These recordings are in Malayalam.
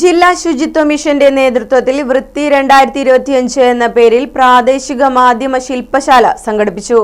ജില്ലാ ശുചിത്വ മിഷന്റെ നേതൃത്വത്തിൽ വൃത്തി രണ്ടായിരത്തി ഇരുപത്തിയഞ്ച് എന്ന പേരിൽ പ്രാദേശിക മാധ്യമ ശില്പശാല സംഘടിപ്പിച്ചു.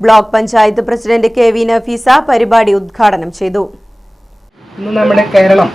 Block panchayat president K V Nafeesa പരിപാടി ഉദ്ഘാടനം ചെയ്തു. ഇന്ന് നമ്മുടെ കേരളം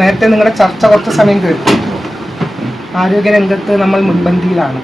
നേരത്തെ നിങ്ങളുടെ ചർച്ച കുറച്ച് സമയം കേട്ടു. ആരോഗ്യരംഗത്ത് നമ്മൾ മുൻപന്തിയിലാണ്.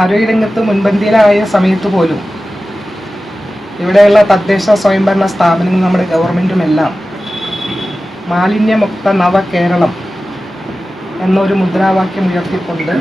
ആരോഗ്യരംഗത്ത് മുൻപന്തിയിലായ സമയത്ത് പോലും ഇവിടെയുള്ള തദ്ദേശ സ്വയംഭരണ സ്ഥാപനങ്ങൾ നമ്മുടെ ഗവൺമെന്റുമെല്ലാം എല്ലാം മാലിന്യമുക്ത നവ കേരളം എന്നൊരു മുദ്രാവാക്യം ഉയർത്തിക്കൊണ്ട്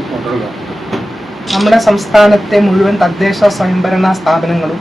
നമ്മുടെ സംസ്ഥാനത്തെ മുഴുവൻ തദ്ദേശ സ്വയംഭരണ സ്ഥാപനങ്ങളും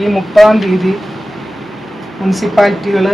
ഈ മുപ്പതാം തീയതി മുനിസിപ്പാലിറ്റികൾ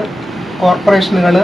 കോർപ്പറേഷനുകൾ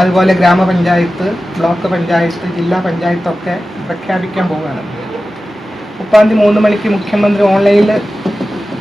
അതുപോലെ ഗ്രാമപഞ്ചായത്ത് ബ്ലോക്ക് പഞ്ചായത്ത് ജില്ലാ പഞ്ചായത്തൊക്കെ പ്രഖ്യാപിക്കാൻ പോവുകയാണ്. മുപ്പാം തീയതി മൂന്ന് മണിക്ക് മുഖ്യമന്ത്രി ഓൺലൈനിൽ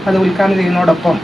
അത് ഉദ്ഘാടനം ചെയ്യുന്നതോടൊപ്പം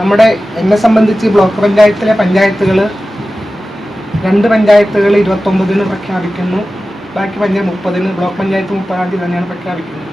നമ്മുടെ എന്നെ സംബന്ധിച്ച് ബ്ലോക്ക് പഞ്ചായത്തിലെ പഞ്ചായത്തുകൾ രണ്ട് പഞ്ചായത്തുകൾ ഇരുപത്തൊമ്പതിന് പ്രഖ്യാപിക്കുന്നു. ബാക്കി പഞ്ചായത്ത് മുപ്പതിന് ബ്ലോക്ക് പഞ്ചായത്ത് മുപ്പതാം തീയതി തന്നെയാണ് പ്രഖ്യാപിക്കുന്നത്.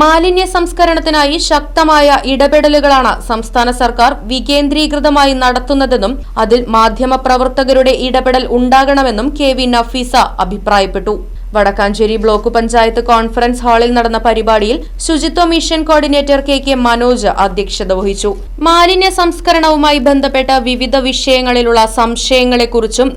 മാലിന്യ സംസ്കരണത്തിനായി ശക്തമായ ഇടപെടലുകളാണ് സംസ്ഥാന സർക്കാർ വികേന്ദ്രീകൃതമായി നടത്തുന്നതെന്നും അതിൽ മാധ്യമപ്രവർത്തകരുടെ ഇടപെടൽ ഉണ്ടാകണമെന്നും കെ വി നഫീസ അഭിപ്രായപ്പെട്ടു. വടക്കാഞ്ചേരി ബ്ലോക്ക് പഞ്ചായത്ത് കോൺഫറൻസ് ഹാളിൽ നടന്ന പരിപാടിയിൽ ശുചിത്വ mission coordinator K K Manoj അധ്യക്ഷത വഹിച്ചു. മാലിന്യ സംസ്കരണവുമായി ബന്ധപ്പെട്ട വിവിധ വിഷയങ്ങളിലുള്ള സംശയങ്ങളെക്കുറിച്ചും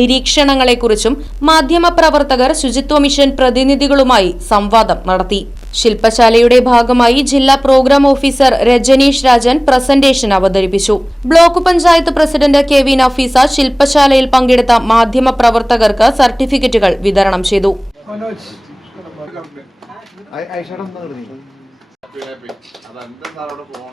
നിരീക്ഷണങ്ങളെക്കുറിച്ചും മാധ്യമപ്രവർത്തകർ ശുചിത്വ മിഷൻ പ്രതിനിധികളുമായി സംവാദം നടത്തി. ശില്പശാലയുടെ ഭാഗമായി ജില്ലാ program officer Rajaneesh Rajan presentation അവതരിപ്പിച്ചു. Block panchayat president K V Nafeesa ശില്പശാലയിൽ പങ്കെടുത്ത മാധ്യമപ്രവർത്തകർക്ക് സർട്ടിഫിക്കറ്റുകൾ വിതരണം ചെയ്തു. മനോജ്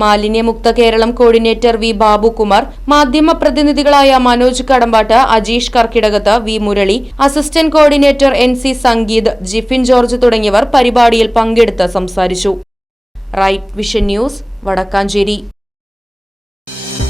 മാലിന്യമുക്ത കേരളം കോർഡിനേറ്റർ വി ബാബുകുമാർ മാധ്യമ പ്രതിനിധികളായ Manoj Kadambatt Ajeesh Karkkidakath V Murali assistant coordinator N C Sangeeth Jifin George തുടങ്ങിയവർ പരിപാടിയിൽ പങ്കെടുത്ത് സംസാരിച്ചു. Right vision news Vadakkanchery.